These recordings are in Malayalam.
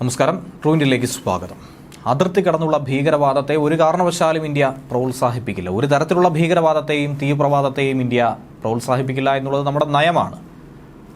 നമസ്കാരം. ട്രൂ ഇന്ത്യയിലേക്ക് സ്വാഗതം. അതിർത്തി കടന്നുള്ള ഭീകരവാദത്തെ ഒരു കാരണവശാലും ഇന്ത്യ പ്രോത്സാഹിപ്പിക്കില്ല. ഒരു തരത്തിലുള്ള ഭീകരവാദത്തെയും തീവ്രവാദത്തെയും ഇന്ത്യ പ്രോത്സാഹിപ്പിക്കില്ല എന്നുള്ളത് നമ്മുടെ നയമാണ്.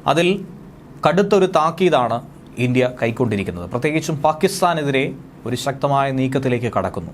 അതിൽ കടുത്തൊരു താക്കീതാണ് ഇന്ത്യ കൈക്കൊണ്ടിരിക്കുന്നത്. പ്രത്യേകിച്ചും പാകിസ്ഥാനെതിരെ ഒരു ശക്തമായ നീക്കത്തിലേക്ക് കടക്കുന്നു.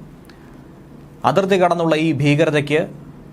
അതിർത്തി കടന്നുള്ള ഈ ഭീകരതയ്ക്ക്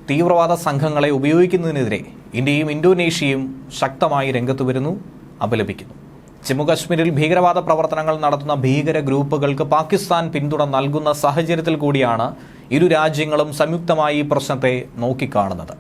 തീവ്രവാദ സംഘങ്ങളെ ഉപയോഗിക്കുന്നതിനെതിരെ ഇന്ത്യയും ഇന്തോനേഷ്യയും ശക്തമായി രംഗത്ത് വരുന്നു അപലപിക്കുന്നു. ജമ്മുകശ്മീരിൽ ഭീകരവാദ പ്രവർത്തനങ്ങൾ നടത്തുന്ന ഭീകര ഗ്രൂപ്പുകൾക്ക് പാകിസ്ഥാൻ പിന്തുണ നൽകുന്ന സാഹചര്യത്തിൽ കൂടിയാണ് ഇരു രാജ്യങ്ങളും സംയുക്തമായി ഈ പ്രശ്നത്തെ നോക്കിക്കാണുന്നത്.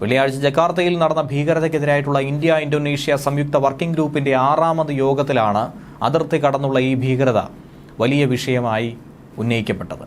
വെള്ളിയാഴ്ച ജക്കാർത്തയിൽ നടന്ന ഭീകരതയ്ക്കെതിരായിട്ടുള്ള ഇന്ത്യ ഇന്തോനേഷ്യ സംയുക്ത വർക്കിംഗ് ഗ്രൂപ്പിന്റെ ആറാമത് യോഗത്തിലാണ് അതിർത്തി കടന്നുള്ള ഈ ഭീകരത വലിയ വിഷയമായി ഉന്നയിക്കപ്പെട്ടത്.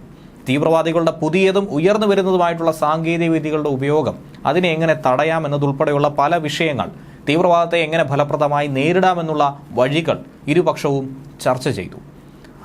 തീവ്രവാദികളുടെ പുതിയതും ഉയർന്നു വരുന്നതുമായിട്ടുള്ള സാങ്കേതിക വിദ്യകളുടെ ഉപയോഗം അതിനെ എങ്ങനെ തടയാം എന്നതുൾപ്പെടെയുള്ള പല വിഷയങ്ങൾ തീവ്രവാദത്തെ എങ്ങനെ ഫലപ്രദമായി നേരിടാമെന്നുള്ള വഴികൾ ഇരുപക്ഷവും ചർച്ച ചെയ്തു.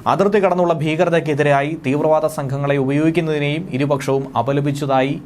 അതിർത്തി കടന്നുള്ള ഭീകരതയ്ക്കെതിരായി തീവ്രവാദ സംഘങ്ങളെ ഉപയോഗിക്കുന്നതിനെയും ഇരുപക്ഷവും അപലപിച്ചതായി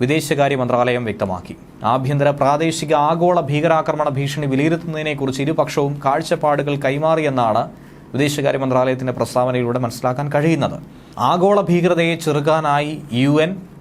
വിദേശകാര്യ മന്ത്രാലയം വ്യക്തമാക്കി. ആഭ്യന്തര പ്രാദേശിക ആഗോള ഭീകരാക്രമണ ഭീഷണി വിലയിരുത്തുന്നതിനെക്കുറിച്ച് ഇരുപക്ഷവും കാഴ്ചപ്പാടുകൾ കൈമാറിയെന്നാണ് വിദേശകാര്യ മന്ത്രാലയത്തിന്റെ പ്രസ്താവനയിലൂടെ മനസ്സിലാക്കാൻ കഴിയുന്നത്. ആഗോള ഭീകരതയെ ചെറുക്കാനായി യു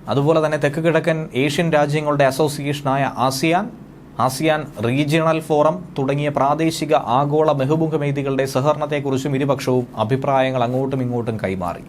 അതുപോലെ തന്നെ തെക്ക് കിഴക്കൻ ഏഷ്യൻ രാജ്യങ്ങളുടെ അസോസിയേഷനായ ആസിയാൻ ആസിയാൻ റീജിയണൽ ഫോറം തുടങ്ങിയ പ്രാദേശിക ആഗോള ബഹുമുഖമേദികളുടെ സഹകരണത്തെക്കുറിച്ചും ഇരുപക്ഷവും അഭിപ്രായങ്ങൾ അങ്ങോട്ടും ഇങ്ങോട്ടും കൈമാറി.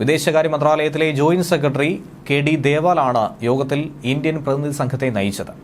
വിദേശകാര്യ മന്ത്രാലയത്തിലെ ജോയിന്റ് സെക്രട്ടറി കെ ഡി ദേവാലാണ് യോഗത്തിൽ ഇന്ത്യൻ പ്രതിനിധി സംഘത്തെ നയിച്ചത്.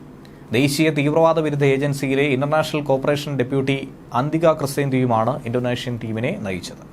ദേശീയ തീവ്രവാദ വിരുദ്ധ ഏജൻസിയിലെ ഇന്റർനാഷണൽ കോർപ്പറേഷൻ ഡെപ്യൂട്ടി അന്തിക ക്രിസ്ത്യന്തിയുമാണ് ഇന്തോനേഷ്യൻ ടീമിനെ നയിച്ചത്.